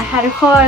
นะคะทุกคน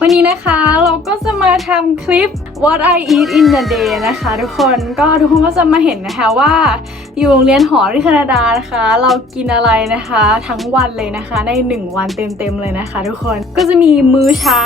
วันนี้นะคะเราก็จะมาทำคลิป what I eat in a day นะคะทุกคนก็ทุกคนก็จะมาเห็นนะคะว่าอยู่โรงเรียนหอที่แคนาดานะคะ เรากินอะไรนะคะ ทั้งวันเลยนะคะ ใน 1 วันเต็มๆเลยนะคะ ทุกคนก็จะมีมื้อเช้า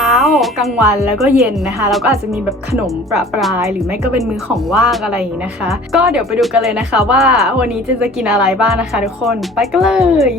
กลางวันแล้วก็เย็นนะคะแล้วก็อาจจะมีแบบขนมประปราย หรือไม่ก็เป็นมื้อของว่างอะไรอย่างนี้นะคะ ก็เดี๋ยวไปดูกันเลยนะคะว่าวันนี้จะจะกินอะไรบ้างนะคะ ทุกคนไปกันเลย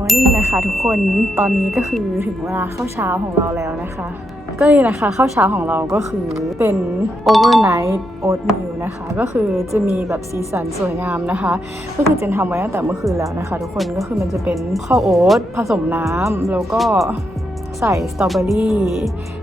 morning นะคะทุกคนตอนนี้ก็คือถึงเวลาเข้าเช้าของเราแล้วนะคะ ก็นี่นะคะข้าวเช้าของเราก็คือเป็น overnight oatmeal นะคะ ก็คือจะมีแบบสีสันสวยงามนะคะ ก็คือเจนทำไว้ตั้งแต่เมื่อคืนแล้วนะคะ ทุกคนก็คือมันจะเป็นข้าวโอ๊ตผสมน้ำแล้วก็ใส่สตรอเบอรี่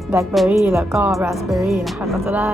แบล็คเบอรี่แล้วก็ราสเบอรี่นะคะ ก็จะได้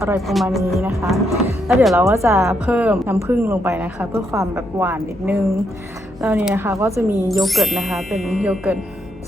อร่อยประมาณนี้นะคะ แล้วเดี๋ยวเราก็จะเพิ่มน้ำผึ้งลงไปนะคะ เพื่อความแบบหวานนิดนึง แล้วอันนี้นะคะก็จะมีโยเกิร์ตนะคะ เป็นโยเกิร์ต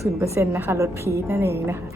ศูนเปอร์เซ็นต์นะคะรสพีชนั่นเองนะคะ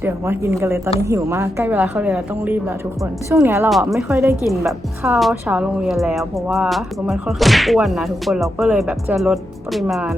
เดี๋ยวมากินกันเลยตอนนี้หิวมากใกล้เวลาเข้าเรียนแล้วต้องรีบแล้วทุกคน ช่วงเนี้ยเราอะไม่ค่อยได้กินแบบข้าวเช้าโรงเรียนแล้ว เพราะว่ามันค่อนข้างอ้วนนะทุกคนเราก็เลยแบบจะลดปริมาณ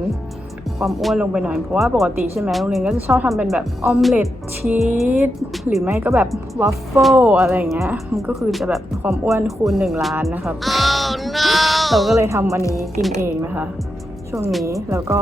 ความอ้วนลงไปหน่อยเพราะว่าปกติใช่ไหมโรงเรียนก็จะชอบทำเป็นแบบออมเล็ตชีสหรือไม่ก็แบบวัฟเฟิลอะไรอย่างเงี้ยมันก็คือจะแบบความอ้วนคูณหนึ่งล้านนะครับเราก็เลยทำอันนี้กินเองนะคะ ช่วงนี้ แล้วก็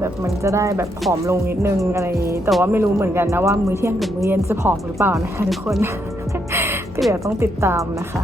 แบบมันจะได้แบบผอมลงนิดนึงอะไรอย่างนี้ แต่ว่าไม่รู้เหมือนกันนะว่ามื้อเที่ยงกับมื้อเย็นจะผอมหรือเปล่านะคะทุกคนก็เดี๋ยวต้องติดตามนะคะ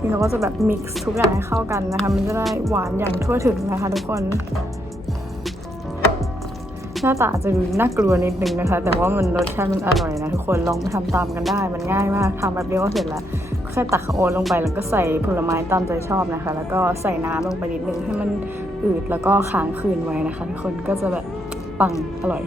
นี่เราก็จะแบบมิกซ์ทุกอย่างให้เข้ากันนะคะ มันจะได้หวานอย่างทั่วถึงนะคะ ทุกคน หน้าตาอาจจะดูน่ากลัวนิดนึงนะคะ แต่ว่ามันรสชาติมันอร่อยนะทุกคนลองไปทำตามกันได้มันง่ายมากทำแบบเดียวก็เสร็จแล้ว ค่ตักข้าวโอ๊ตลงไปแล้วก็ใส่ผลไม้ตามใจชอบนะคะ แล้วก็ใส่น้ำลงไปนิดนึงให้มันอืดแล้วก็ค้างคืนไว้นะคะทุกคนก็จะแบบปังอร่อย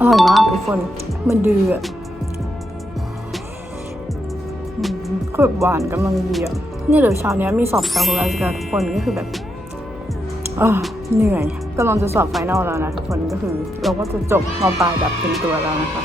อร่อยมากทุกคนมันดื้ออะอืมก็แบบหวานกำลังดีอะเนี่ยเดี๋ยวเช้าเนี้ยมีสอบแคลคูลัสกันทุกคนก็คือแบบอ่าเหนื่อยกำลังจะสอบไฟนอลแล้วนะทุกคนก็คือ เราก็จะจบมปลายแบบเต็มตัวแล้วนะคะ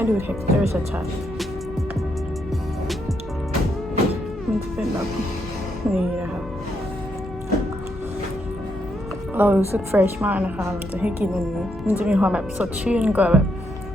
ให้ดู texture ชัดๆ มันจะเป็นแบบนี้นะคะ เรารู้สึก fresh มากนะคะเราจะให้กินอันนี้ มันจะมีความแบบสดชื่นกว่าแบบ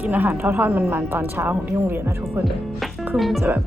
กินอาหารทอดๆมันๆตอนเช้าของที่โรงเรียนนะทุกคนเลยคือมันจะแบบ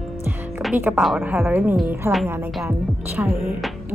กระปี้กระเป๋านะคะ เราได้มีพลังงานในการใช้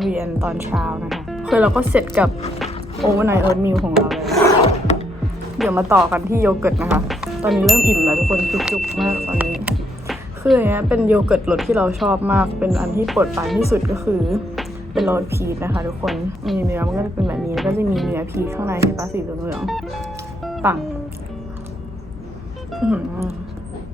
เรียนตอนเช้านะคะคือเราก็เสร็จกับโอเวอร์ไนท์โอ๊ตมิลของเราแล้วเดี๋ยวมาต่อกันที่โยเกิร์ตนะคะ อนนี้เริ่มอิ่มแล้วทุกคนคือจุกมากตอนนี้ คืออันเนี้ยเป็นโยเกิร์ตรสที่เราชอบมาก เป็นอันที่โปรดปรานที่สุดก็คือเป็นรสพีชนะคะทุกคนมีเนื้อมันก็จะเป็นแบบนี้แล้วก็จะมีเนื้อพีชข้างในเห็นปะสีเหลืองๆปังอื้อหื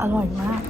อร่อยมาก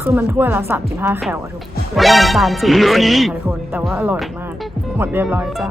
คือมันถ้วยละ35แคลอะทุกคือได้น้ำตาลสี่เปอร์เซ็นต์ทุกคน แต่ว่าอร่อยมาก หมดเรียบร้อยจ้ะ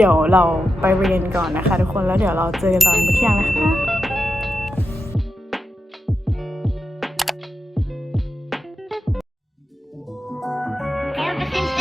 เดี๋ยวเราไปเรียนก่อนนะคะ ทุกคนแล้วเดี๋ยวเราเจอกันตอนมื้อเที่ยงนะคะ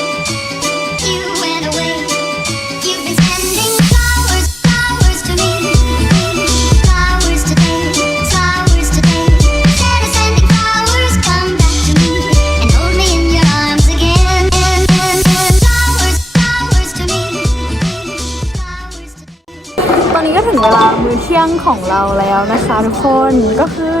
เวลามื้อเที่ยงของเราแล้วนะคะทุกคนก็คือ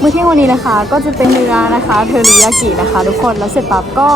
มื้อเที่ยงวันนี้นะคะ ก็จะเป็นเนื้อนะคะเทอริยากินะคะ ทุกคนแล้วเสร็จปั๊บก็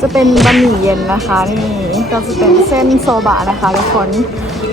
จะเป็นบะหมี่เย็นนะคะนี่ก็จะเป็นเส้นโซบะนะคะทุกคน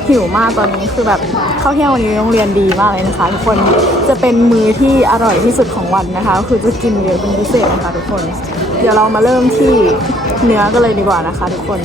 หิวมากตอนนี้คือแบบข้าวเที่ยงวันนี้โรงเรียนดีมากเลยนะคะทุกคนจะเป็นมื้อที่อร่อยที่สุดของวันนะคะก็คือจะกินเยอะเป็นพิเศษนะคะทุกคน เดี๋ยวเรามาเริ่มที่เนื้อกันเลยดีกว่านะคะ ทุกคน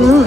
อืม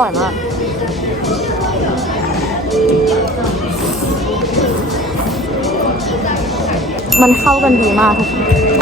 ร่อยมาก มันเข้ากันดีมากทุก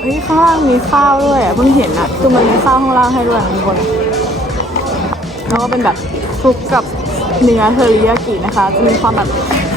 เฮ้ยข้างล่างมีข้าวด้วยอะเพิ่งเห็นอะคือมันมีข้าวข้างล่างให้ด้วยทุกคนแล้วก็เป็นแบบคลุกกับเนื้อเทอริยากินะคะ จะมีความแบบ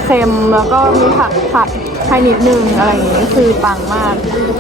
เค็มแล้วก็มีผักผัดให้นิดนึงอะไรอย่างงี้คือปังมาก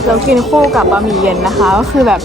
แล้วกินคู่กับบะหมี่เย็นนะคะ ก็คือแบบ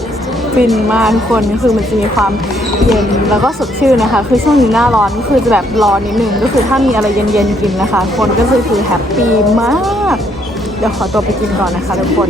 ฟินมากทุกคนคือมันจะมีความเย็นแล้วก็สดชื่นนะคะ คือช่วงนี้หน้าร้อนก็คือจะแบบร้อนนิดนึงก็คือถ้ามีอะไรเย็นๆกินนะคะ คนก็คือคือแฮปปี้มาก เดี๋ยวขอตัวไปกินก่อนนะคะทุกคน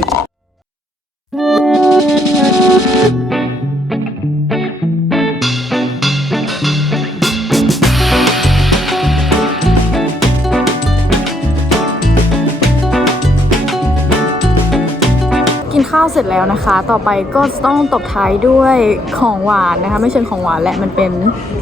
เสร็จแล้วนะคะ ต่อไปก็ต้องตบท้ายด้วยของหวานนะคะ ไม่เชิงของหวานแหละมันเป็น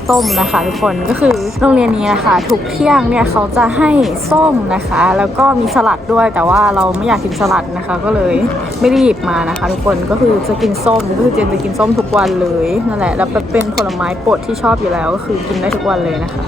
ส้มนะคะ ทุกคนก็คือโรงเรียนนี้นะคะทุกเที่ยงเนี่ยเขาจะให้ส้มนะคะ แล้วก็มีสลัดด้วยแต่ว่าเราไม่อยากกินสลัดนะคะ ก็เลยไม่ได้หยิบมานะคะ ทุกคนก็คือจะกินส้มก็คือเจนจะกินส้มทุกวันเลยนั่นแหละแล้วเป็นผลไม้โปรดที่ชอบอยู่แล้วก็คือกินได้ทุกวันเลยนะคะ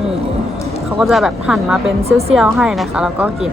นี่เขาก็จะแบบหั่นมาเป็นเซี่ยวๆให้นะคะ แล้วก็กิน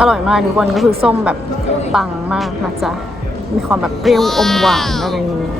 อร่อยมากทุกคนก็คือส้มแบบปังมากนะจ๊ะ มีความแบบเปรี้ยวอมหวานอะไรอย่างนี้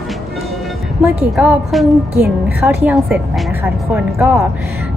เมื่อกี้ก็เพิ่งกินข้าวเที่ยงเสร็จไปนะคะทุกคนก็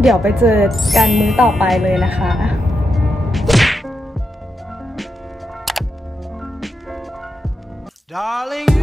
เดี๋ยวไปเจอกันมื้อต่อไปเลยนะคะ Darling,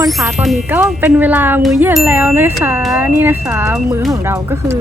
คนคะตอนนี้ก็เป็นเวลามื้อเย็นแล้วนะคะ นี่นะคะ มื้อของเราก็คือ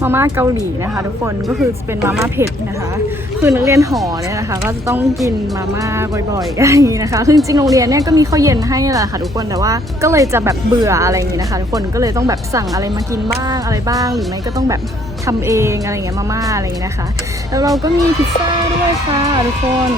มาม่าเกาหลีนะคะ ทุกคนก็คือจะเป็นมาม่าเผ็ดนะคะ คือนักเรียนหอเนี่ยนะคะ ก็จะต้องกินมาม่าบ่อยๆอย่างนี้นะคะคือจริงๆโรงเรียนเนี่ยก็มีข้าวเย็นให้แหละค่ะ ทุกคนแต่ว่าก็เลยจะแบบเบื่ออะไรอย่างนี้นะคะ ทุกคนก็เลยต้องแบบสั่งอะไรมากินบ้างอะไรบ้าง หรือไม่ก็ต้องแบบ ทำเองอะไรเงี้ยมาม่าอะไรอย่างนี้นะคะ แล้วเราก็มีพิซซ่าด้วยค่ะทุกคน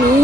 นี่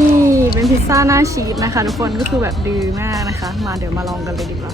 เป็นพิซซ่าหน้าชีสนะคะ ทุกคนก็คือแบบดีมากนะคะ มาเดี๋ยวมาลองกันเลยดีกว่า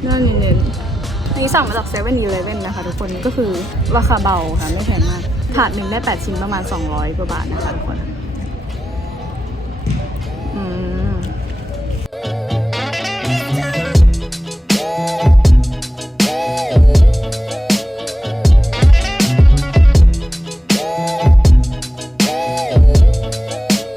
เนื้อเน้นๆนนี้สั่งมาจากเซเว่นอีเลฟเว่นนะคะ ทุกคนก็คือราคาเบาค่ะไม่แพงมากถาดหนึ่งได้ 8 ชิ้นประมาณ 200 กว่าบาทนะคะทุกคน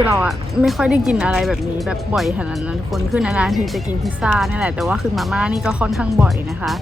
คือเราอะไม่ค่อยได้กินอะไรแบบนี้แบบบ่อยขนาดนั้นคนคือนานๆทีจะกินพิซซ่านี่แหละแต่ว่าคือมาม่านี่ก็ค่อนข้างบ่อยนะคะ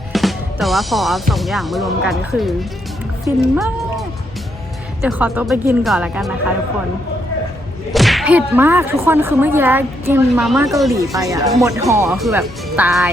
แต่ว่าพอเอาสองอย่างมารวมกันก็คือฟินมากเดี๋ยวขอตัวไปกินก่อนละกันนะคะทุกคนเผ็ดมากทุกคนคือเมื่อกี้กินมาม่าเกาหลีไปอะหมดห่อคือแบบตาย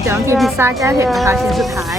เดี๋ยวต้องกินพิซซ่าแก้เผ็ดนะคะชิ้นสุดท้าย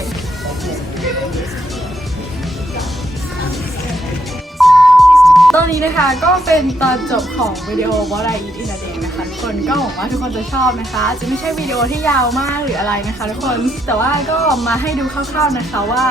นี้นะคะก็เป็นตอนจบของวิดีโอ What I Eat in a Day นะคะทุกคนก็หวังว่าทุกคนจะชอบนะคะ จะไม่ใช่วิดีโอที่ยาวมากหรืออะไรนะคะ ทุกคนแต่ว่าก็มาให้ดูคร่าวๆนะคะว่า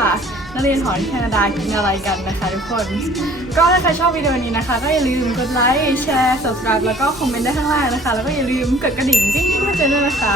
นักเรียนหอที่แคนาดากินอะไรกันนะคะทุกคน ก็ถ้าใครชอบวิดีโอนี้นะคะ ก็อย่าลืมกดไลค์แชร์ subscribe แล้วก็คอมเมนต์ได้ข้างล่างนะคะ แล้วก็อย่าลืมกดกระดิ่งจิ้งมาเจอด้วยนะคะ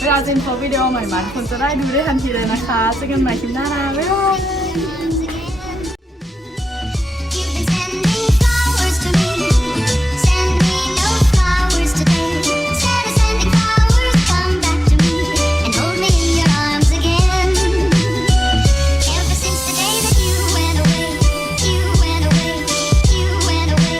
เวลาเจนโพสวิดีโอใหม่ๆทุกคนจะได้ดูได้ทันทีเลยนะคะเจอกันใหม่คลิปหน้านะบ๊ายบาย